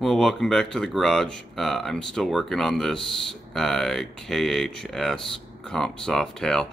Well, welcome back to the garage. Uh, I'm still working on this uh, KHS Comp Softail.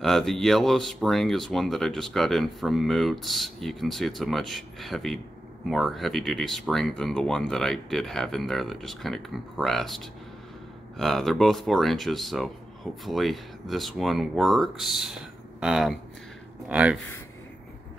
Uh, the yellow spring is one that I just got in from Moots. You can see it's a much heavy, more heavy duty spring than the one that I did have in there that just kind of compressed. Uh, they're both four inches, so hopefully this one works. Um, I've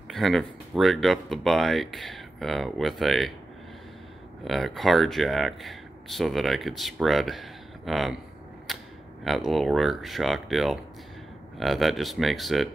kind of rigged up the bike uh, with a uh, car jack so that I could spread um, out the little rear shock deal. Uh, that just makes it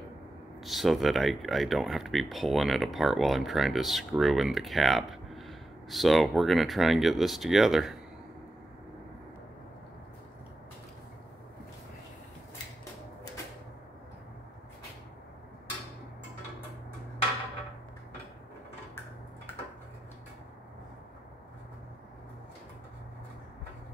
so that I, I don't have to be pulling it apart while I'm trying to screw in the cap. So we're going to try and get this together.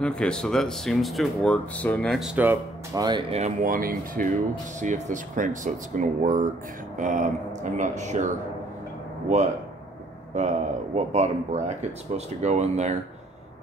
Okay, so that seems to have worked. So next up, I am wanting to see if this crankset's to work. Um, I'm not sure what uh, what bottom bracket's supposed to go in there.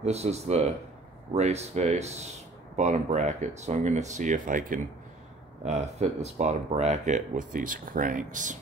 This is the race face bottom bracket, so I'm to see if I can uh, fit this bottom bracket with these cranks.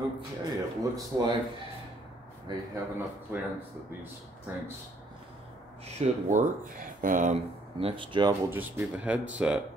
Okay, it looks like I have enough clearance that these cranks should work. Um, next job will just be the headset.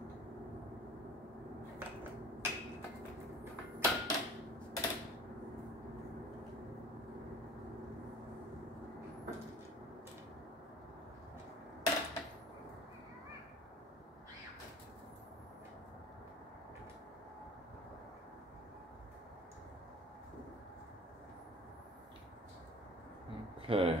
Okay.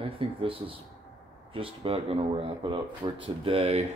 I think this is just about going to wrap it up for today.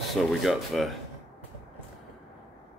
So we got the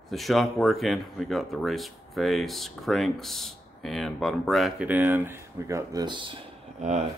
the shock working, we got the race face cranks and bottom bracket in. We got this uh,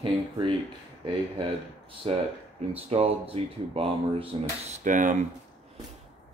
Cane Creek A-head set installed, Z2 bombers and a stem.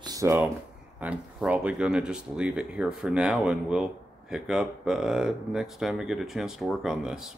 So I'm probably going to just leave it here for now and we'll pick up uh, next time I get a chance to work on this.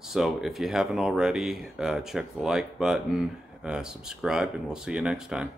So if you haven't already, uh, check the like button, uh, subscribe, and we'll see you next time.